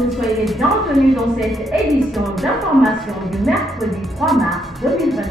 tous, soyez les bienvenus dans cette édition d'information du mercredi 3 mars 2021.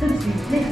Tout de suite, titres.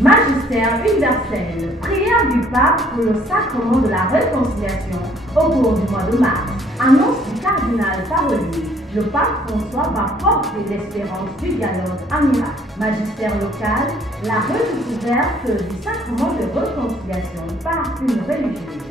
Magistère universel, prière du pape pour le sacrement de la réconciliation au cours du mois de mars. Annonce du cardinal Paroli. Le pape François va porter l'espérance du dialogue en Irak. Magistère local, la redécouverte du sacrement de réconciliation par une religieuse.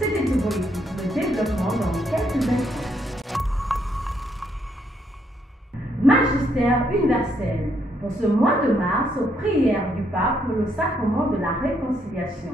C'était tout titres de développement dans quelques instants. Magistère universel. Pour ce mois de mars, aux prières du pape pour le sacrement de la réconciliation.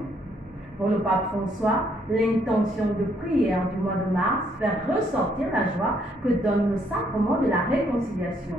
Pour le pape François, l'intention de prière du mois de mars fait ressortir la joie que donne le sacrement de la réconciliation.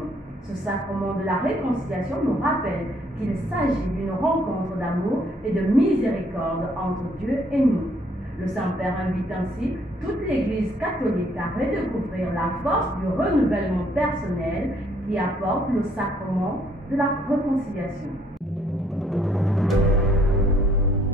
Ce sacrement de la réconciliation nous rappelle qu'il s'agit d'une rencontre d'amour et de miséricorde entre Dieu et nous. Le Saint-Père invite ainsi toute l'Église catholique à redécouvrir la force du renouvellement personnel qui apporte le sacrement de la réconciliation.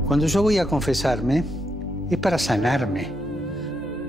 Cuando yo voy a confesarme es para sanarme,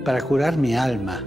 para curar mi alma,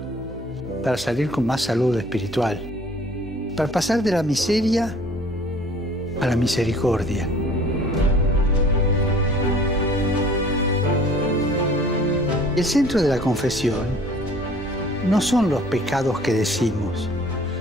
para salir con más salud espiritual, para pasar de la miseria a la misericordia. El centro de la confesión no son los pecados que decimos,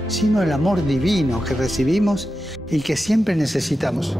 sino el amor divino que recibimos y que siempre necesitamos.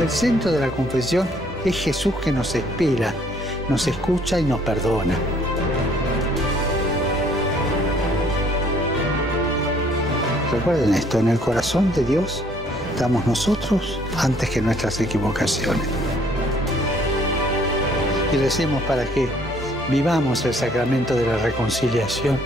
El centro de la confesión es Jesús que nos espera, nos escucha y nos perdona. Recuerden esto, en el corazón de Dios estamos nosotros antes que nuestras equivocaciones. Y recemos para que vivamos el sacramento de la reconciliación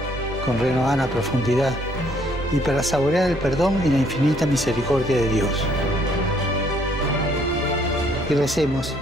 con renovada profundidad y para saborear el perdón y la infinita misericordia de Dios y recemos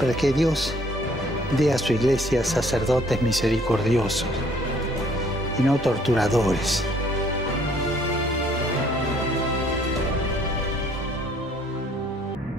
para que Dios dé a su iglesia sacerdotes misericordiosos y no torturadores.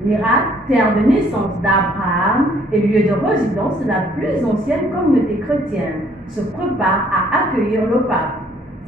L'Irak, terre de naissance d'Abraham et lieu de résidence de la plus ancienne communauté chrétienne, se prépare à accueillir le pape.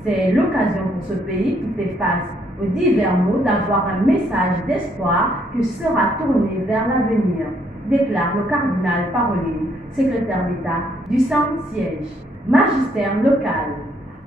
C'est l'occasion pour ce pays qui fait face aux divers mots d'avoir un message d'espoir qui sera tourné vers l'avenir, déclare le cardinal Parolin, secrétaire d'État du Saint-Siège. Magistère local.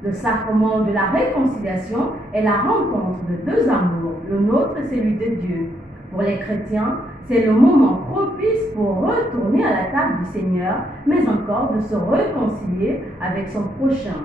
Le sacrement de la réconciliation est la rencontre de deux amours, le nôtre et celui de Dieu. Pour les chrétiens, c'est le moment propice pour retourner à la table du Seigneur, mais encore de se réconcilier avec son prochain.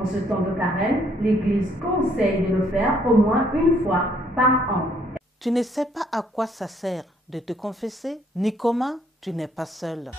En ce temps de carême, l'Église conseille de le faire au moins une fois par an. Tu ne sais pas à quoi ça sert de te confesser, ni comment tu n'es pas seul.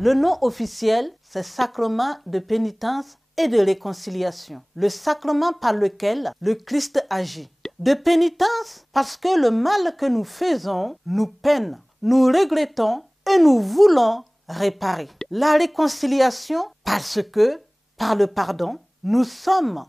Le nom officiel, c'est sacrement de pénitence et de réconciliation. Le sacrement par lequel le Christ agit. De pénitence parce que le mal que nous faisons nous peine, nous regrettons et nous voulons réparer. La réconciliation parce que, par le pardon, nous sommes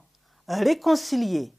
réconciliés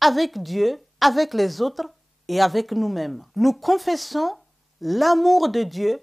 avec Dieu, avec les autres et avec nous-mêmes. Nous confessons l'amour de Dieu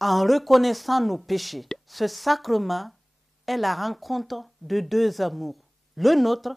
en reconnaissant nos péchés. Ce sacrement est la rencontre de deux amours, le nôtre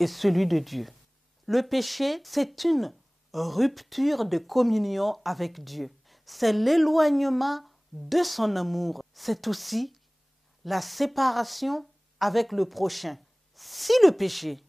et celui de Dieu. Le péché, c'est une rupture de communion avec Dieu. C'est l'éloignement de son amour. C'est aussi la séparation avec le prochain. Si le péché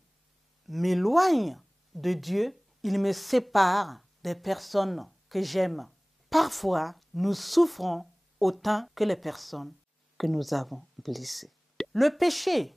m'éloigne de Dieu, il me sépare des personnes que j'aime. Parfois, nous souffrons autant que les personnes que nous avons blessées. Le péché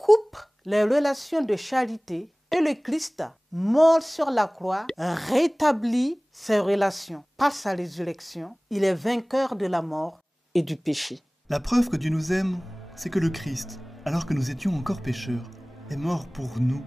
coupe les relations de charité et le Christ, mort sur la croix, rétablit ces relations. Par sa résurrection, il est vainqueur de la mort et du péché. La preuve que Dieu nous aime, c'est que le Christ, alors que nous étions encore pécheurs, est mort pour nous.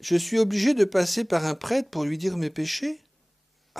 Je suis obligé de passer par un prêtre pour lui dire mes péchés?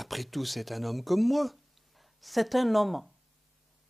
Après tout, c'est un homme comme moi. c'est un homme.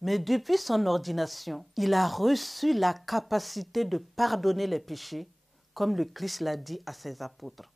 Mais depuis son ordination, il a reçu la capacité de pardonner les péchés, comme le Christ l'a dit à ses apôtres.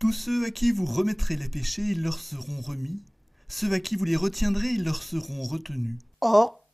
Tous ceux à qui vous remettrez les péchés, ils leur seront remis. Ceux à qui vous les retiendrez, ils leur seront retenus. Or,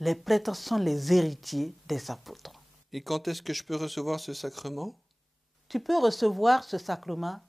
les prêtres sont les héritiers des apôtres. Et quand est-ce que je peux recevoir ce sacrement? Tu peux recevoir ce sacrement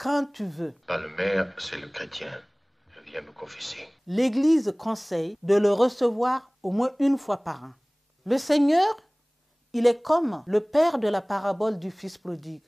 quand tu veux. Pas le maire, c'est le chrétien. Je viens me confesser. L'Église conseille de le recevoir au moins une fois par an. Le Seigneur, il est comme le Père de la parabole du Fils prodigue.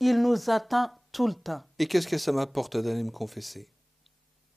Il nous attend tout le temps. Et qu'est-ce que ça m'apporte d'aller me confesser?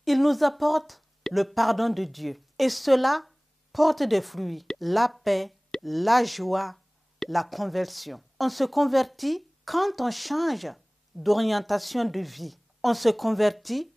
Il nous apporte le pardon de Dieu. Et cela porte des fruits, la paix, la joie, la conversion. On se convertit quand on change d'orientation de vie. On se convertit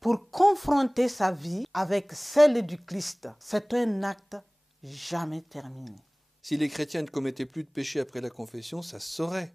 pour confronter sa vie avec celle du Christ. C'est un acte jamais terminé. Si les chrétiens ne commettaient plus de péché après la confession, ça se saurait.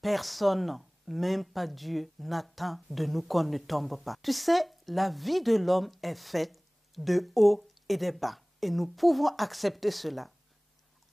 Personne, même pas Dieu, n'attend de nous qu'on ne tombe pas. Tu sais, la vie de l'homme est faite de hauts et de bas. Et nous pouvons accepter cela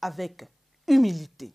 avec humilité.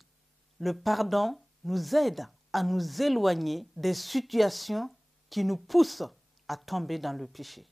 Le pardon nous aide à nous éloigner des situations qui nous poussent à tomber dans le péché.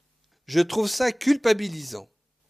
Je trouve ça culpabilisant.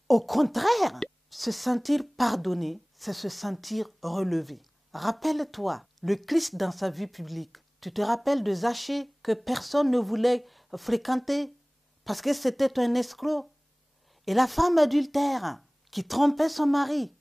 Au contraire, se sentir pardonné, c'est se sentir relevé. Rappelle-toi, le Christ dans sa vie publique, tu te rappelles de Zachée que personne ne voulait fréquenter parce que c'était un escroc. Et la femme adultère qui trompait son mari,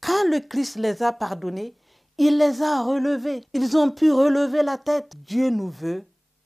quand le Christ les a pardonnés, il les a relevés. Ils ont pu relever la tête. Dieu nous veut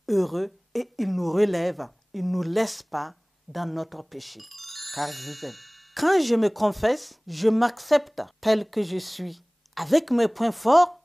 heureux et il nous relève. Il ne nous laisse pas dans notre péché. Car je vous aime. Quand je me confesse, je m'accepte tel que je suis, avec mes points forts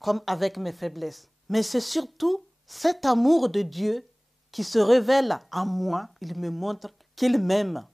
comme avec mes faiblesses. Mais c'est surtout cet amour de Dieu qui se révèle en moi. Il me montre qu'il m'aime.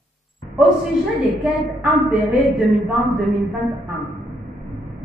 Au sujet des quêtes impérées 2020-2021,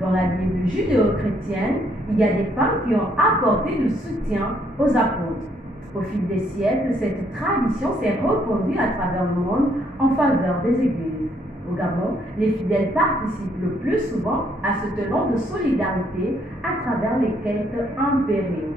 dans la Bible judéo-chrétienne, il y a des femmes qui ont apporté du soutien aux apôtres. Au fil des siècles, cette tradition s'est répandue à travers le monde en faveur des églises. Au Gabon, les fidèles participent le plus souvent à ce tenant de solidarité à travers les quêtes impérées.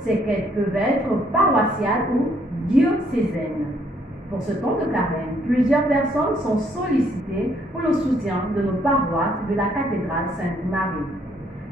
Ces quêtes peuvent être paroissiales ou diocésaines. Pour ce temps de carême, plusieurs personnes sont sollicitées pour le soutien de nos paroisses de la cathédrale Sainte-Marie.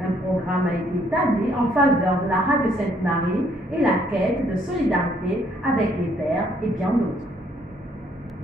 Un programme a été établi en faveur de la radio Sainte-Marie et la quête de solidarité avec les pères et bien d'autres.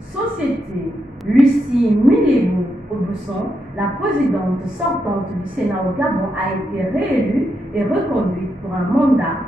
Société, Lucie Milébou Aubusson, la présidente sortante du Sénat au Gabon, a été réélue et reconduite pour un mandat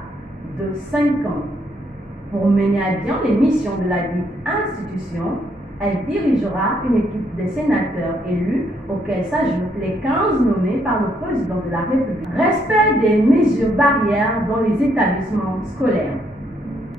de 5 ans. Pour mener à bien les missions de la dite institution, elle dirigera une équipe de sénateurs élus auxquels s'ajoutent les 15 nommés par le président de la République. Respect des mesures barrières dans les établissements scolaires.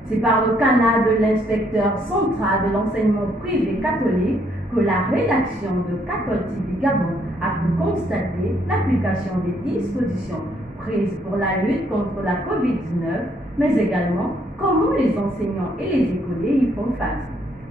C'est par le canal de l'inspecteur central de l'enseignement privé catholique que la rédaction de Catholique TV Gabon a pu constater l'application des dispositions prises pour la lutte contre la COVID-19, mais également comment les enseignants et les écoliers y font face.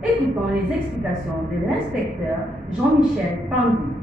Écoutons les explications de l'inspecteur Jean-Michel Pandy.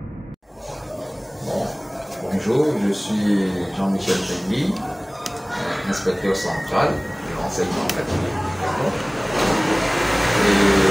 Bonjour, je suis Jean-Michel Pandy, inspecteur central de l'enseignement catholique. Et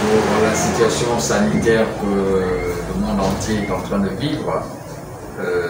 pour la situation sanitaire que le monde entier est en train de vivre, euh,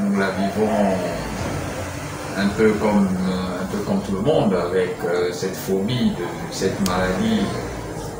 nous la vivons un peu comme, un comme tout le monde, avec euh, cette phobie de cette maladie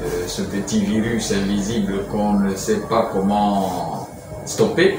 euh, ce petit virus invisible qu'on ne sait pas comment stopper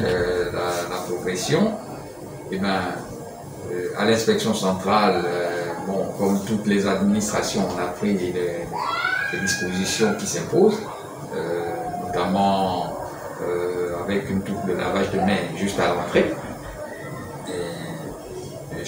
euh, la, la, progression, et ben, euh, à l'inspection centrale, bon, comme toutes les administrations, on a pris les, dispositions qui s'imposent, notamment avec une touche de lavage de main juste à l'entrée. Et,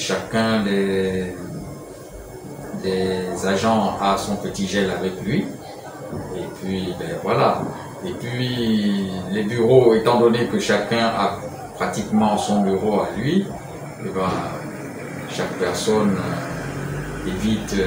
chacun des, agents a son petit gel avec lui. Et puis, ben voilà. Et puis, les bureaux, étant donné que chacun a pratiquement son bureau à lui, et ben, chaque personne évite de,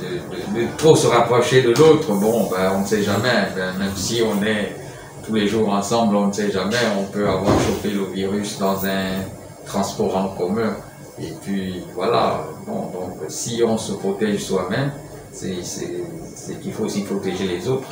de, de trop se rapprocher de l'autre, bon, ben, on ne sait jamais. Ben, même si on est tous les jours ensemble, on ne sait jamais. On peut avoir chopé le virus dans un transport en commun. Et puis voilà, bon, donc si on se protège soi-même, c'est qu'il faut aussi protéger les autres.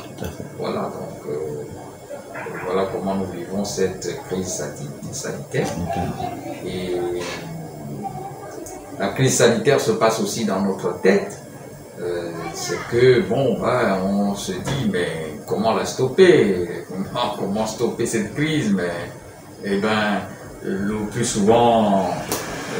Voilà, donc euh, voilà comment nous vivons cette crise sanitaire. Et la crise sanitaire se passe aussi dans notre tête. Euh, c'est que, bon, ben, on se dit, mais comment la stopper comment, comment, stopper cette crise Mais, eh ben, le plus souvent,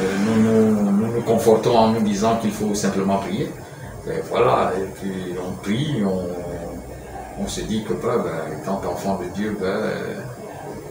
euh, nous, nous, nous, confortons en nous disant qu'il faut simplement prier. Et voilà, et puis on prie, on, on se dit que, ben, ben, étant enfant de Dieu, ben,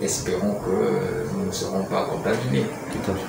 espérons que nous ne serons pas contaminés.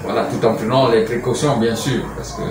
Voilà, tout en prenant les précautions, bien sûr, parce que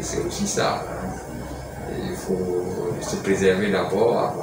c'est aussi ça. Hein. Il faut se préserver d'abord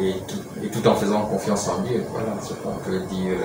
et, tout, en faisant confiance en Dieu. Voilà ce qu'on peut dire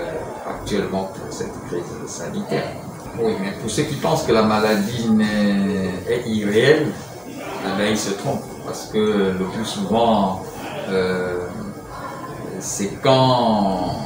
actuellement pour cette crise sanitaire. Oui, mais pour ceux qui pensent que la maladie est irréelle, eh bien, ils se trompent. Parce que le plus souvent, euh, c'est quand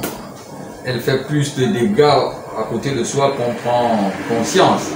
elle fait plus de dégâts à côté de soi qu'on prend conscience.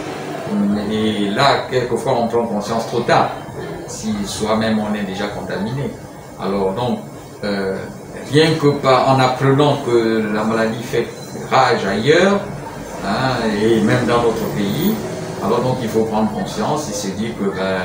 Et là, quelquefois, on prend conscience trop tard, si soi-même on est déjà contaminé. Alors donc, euh, rien que par, en apprenant que la maladie fait rage ailleurs, hein, et même dans notre pays, alors donc il faut prendre conscience et se dire que ben,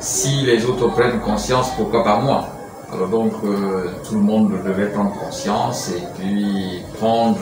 si les autres prennent conscience, pourquoi pas moi? Alors donc euh, tout le monde devait prendre conscience et puis prendre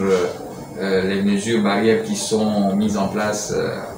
euh, les mesures barrières qui sont mises en place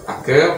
à cœur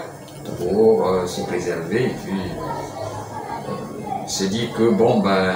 pour se préserver et puis se dire que bon ben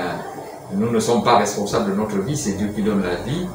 nous ne sommes pas responsables de notre vie, c'est Dieu qui donne la vie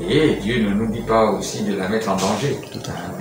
et Dieu ne nous dit pas aussi de la mettre en danger.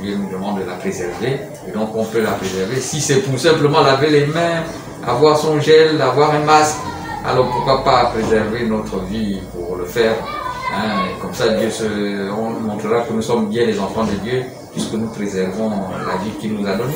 Dieu nous demande de la préserver et donc on peut la préserver si c'est pour simplement laver les mains, avoir son gel, avoir un masque alors pourquoi pas préserver notre vie pour le faire hein, Comme ça, Dieu se, on montrera que nous sommes bien les enfants de Dieu, puisque nous préservons la vie qu'il nous a donnée.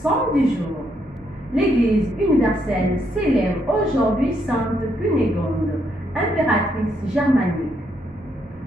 Somme du jour. L'Église universelle célèbre aujourd'hui Sainte Cunégonde, impératrice germanique.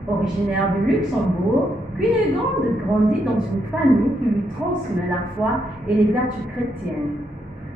Originaire de Luxembourg, Cunégonde grandit dans une famille qui lui transmet la foi et les vertus chrétiennes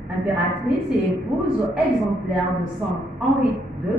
impératrice et épouse exemplaire de Saint Henri II,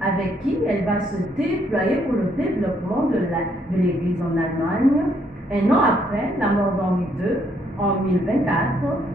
avec qui elle va se déployer pour le développement de l'Église en Allemagne. Un an après la mort d'Henri II, en 1024,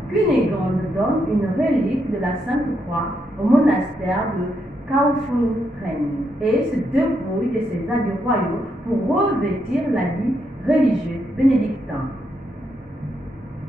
Cunégonde donne une relique de la Sainte Croix au monastère de Kaufungen et se débrouille de ses habits royaux pour revêtir la vie religieuse bénédictin.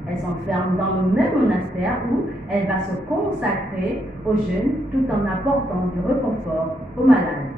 Elle s'enferme dans le même monastère où elle va se consacrer aux jeunes tout en apportant du réconfort aux malades.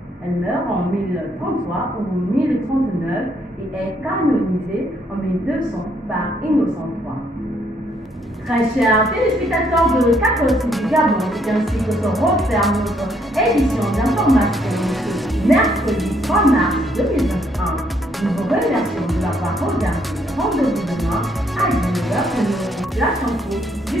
Elle meurt en 1033 ou 1039 et est canonisée en 1200 par Innocent III. Très chers téléspectateurs de 4 du Gabon, ainsi que se referme notre édition d'information ce mercredi 3 mars 2021. Nous vous remercions de l'avoir regardé. Rendez-vous demain à 10h pour nous la chanson du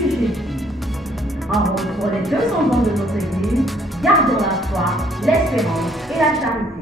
Jésus. En retour, les deux enfants de notre Église gardons la foi, l'espérance et la charité.